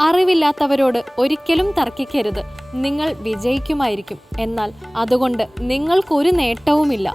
അറിവില്ലാത്തവരോട് ഒരിക്കലും തർക്കിക്കരുത്. നിങ്ങൾ വിജയിക്കുമായിരിക്കും. എന്നാൽ അതുകൊണ്ട് നിങ്ങൾക്കൊരു നേട്ടവുമില്ല.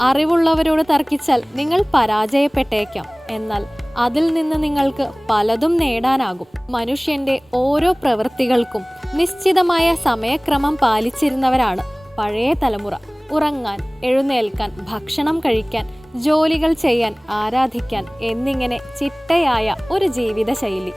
അറിവുള്ളവരോട് തർക്കിച്ചാൽ നിങ്ങൾ പരാജയപ്പെട്ടേക്കാം. എന്നാൽ അതിൽ നിന്ന് നിങ്ങൾക്ക് പലതും നേടാനാകും. മനുഷ്യന്റെ ഓരോ പ്രവൃത്തികൾക്കും നിശ്ചിതമായ സമയക്രമം പാലിച്ചിരുന്നവരാണ് പഴയ തലമുറ. ഉറങ്ങാൻ എഴുന്നേൽക്കാൻ ഭക്ഷണം കഴിക്കാൻ ജോലികൾ ചെയ്യാൻ ആരാധിക്കാൻ എന്നിങ്ങനെ ചിട്ടയായ ഒരു ജീവിതശൈലി.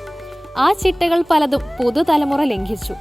ആ ചിട്ടകൾ പലതും പുതുതലമുറ ലംഘിച്ചു.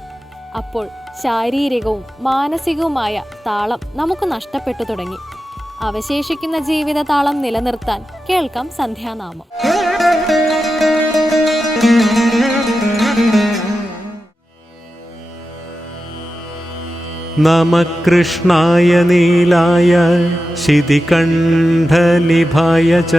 അപ്പോൾ ശാരീരികവും മാനസികവുമായ താളം നമുക്ക് നഷ്ടപ്പെട്ടു തുടങ്ങി. അവശേഷിക്കുന്ന ജീവിത താളം നിലനിർത്താൻ കേൾക്കാം സന്ധ്യാനാമം. നമകൃഷ്ണായ നീലായ ശിതികണ്ഠനിഭായ ച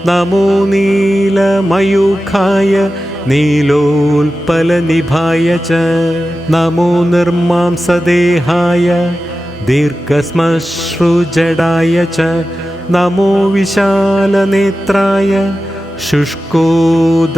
च नमो नीलमयूखाय नीलोत्पलनिभाय च नमो निर्मांसदेहाय दीर्घश्मश्रुजडाय च नमो विशालनेत्राय शुष्कोदरभयानक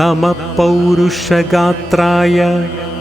नमः पौरुषगात्राय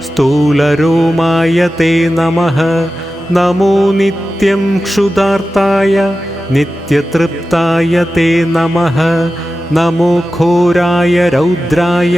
स्थूलरोमाय ते नमः नमो नित्यं क्षुधार्ताय नित्यतृप्ताय ते नमः नमो घोराय रौद्राय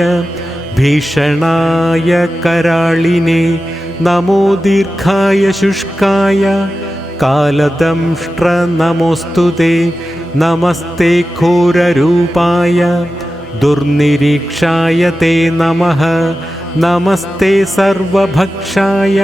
भीषणाय कराळिने नमो दीर्घाय शुष्काय कालदंष्ट्र नमोऽस्तु ते नमस्ते घोररूपाय दुर्निरीक्षाय ते नमः नमस्ते सर्वभक्षाय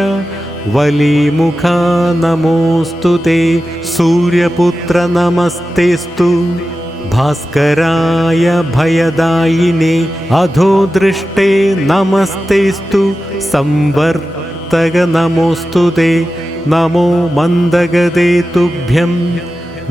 वलीमुखा नमोऽस्तु ते सूर्यपुत्र नमस्तेस्तु भास्कराय भयदायिने अधो दृष्टे नमस्तेस्तु संवर्तक नमोऽस्तु ते नमो मन्दगदे तुभ्यं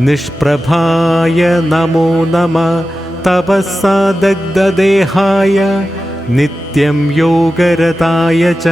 निष्प्रभाय नमो नमः तपःसा दग्धदेहाय नित्यं योगरताय च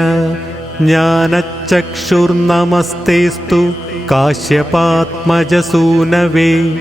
ज्ञानचक्षुर्नमस्तेस्तु काश्यपात्मजसूनवे।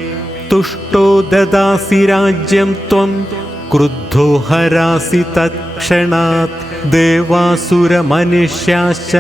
तुष्टो ददासि राज्यं त्वं क्रुद्धो हरासि तत्क्षणात्। देवासुरमनुष्याश्च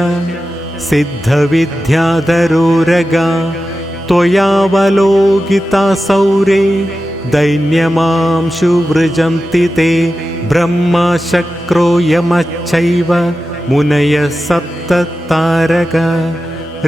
सिद्धविद्याधरोरगा त्वयावलोकिता सौरे दैन्यमांशु वृजन्ति ते। ब्रह्मा शक्रो यमश्चैव मुनयः सप्ततारक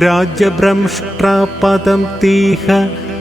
राज्यभ्रंष्ट्रापदं तीह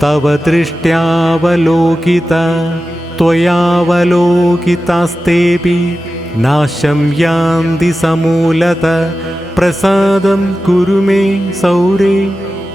तव दृष्ट्यावलोकिता त्वयावलोकितास्तेऽपि नाशं यान्ति समूलत प्रसादं कुरु मे सौरे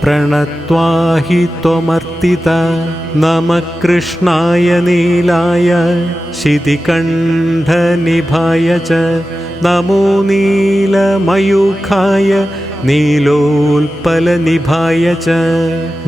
प्रणत्वा हि त्वमर्तिता नमः कृष्णाय नीलाय शितिकण्ठनिभाय च नमो नीलमयूखाय नीलोत्पलनिभाय च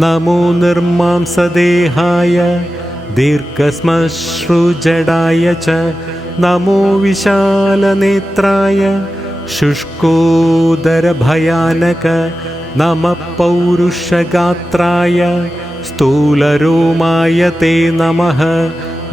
नमो निर्मांसदेहाय दीर्घश्मश्रुजडाय च नमो विशालनेत्राय शुष्कोदरभयानक नमः पौरुषगात्राय स्थूलरोमाय ते नमः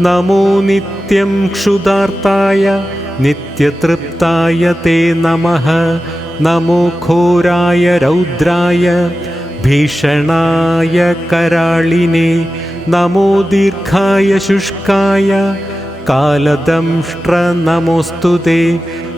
नमो नित्यं क्षुधार्ताय नित्यतृप्ताय ते नमः। नमो घोराय रौद्राय भीषणाय कराळिने। नमो दीर्घाय शुष्काय कालदंष्ट्र नमोऽस्तु ते।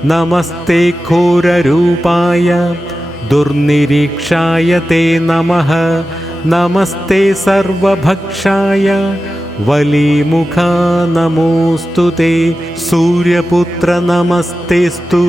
नमस्ते घोररूपाय दुर्निरीक्षाय ते नमः। नमस्ते सर्वभक्षाय वलीमुखा नमोऽस्तु ते सूर्यपुत्र नमस्तेस्तु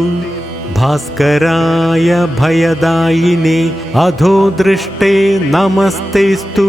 भास्कराय भयदायिने अधो दृष्टे नमस्तेस्तु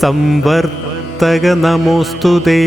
संवर्तक नमोऽस्तु ते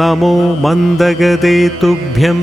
नमो मन्दगदे तुभ्यं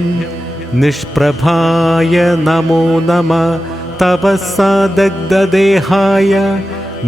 निष्प्रभाय नमो नमः तपःसा दग्धदेहाय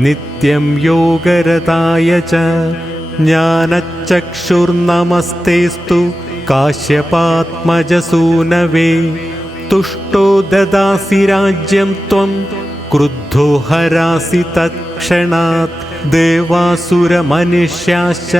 नित्यं योगरताय च ज्ञानचक्षुर्नमस्तेस्तु काश्यपात्मजसूनवे। तुष्टो ददासि राज्यं त्वं क्रुद्धो हरासि तत्क्षणात्। देवासुरमनुष्याश्च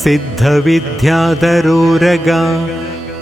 सिद्धविद्याधरोरगा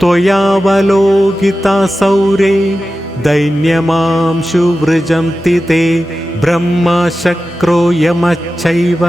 त्वयावलोकिता सौरे दैन्यमांशु वृजन्ति ते ब्रह्मा शक्रो यमश्चैव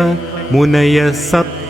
मुनयः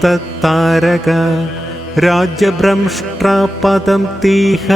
सप्ततारक राज्यभ्रंष्ट्रापदं तीह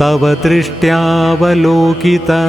तव दृष्ट्यावलोकिता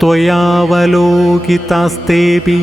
त्वयावलोकितास्तेऽपि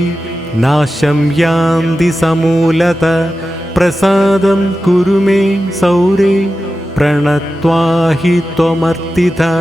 नाशं यान्ति समूलत प्रसादं कुरु मे सौरे प्रणत्वा हि त्वमर्तिता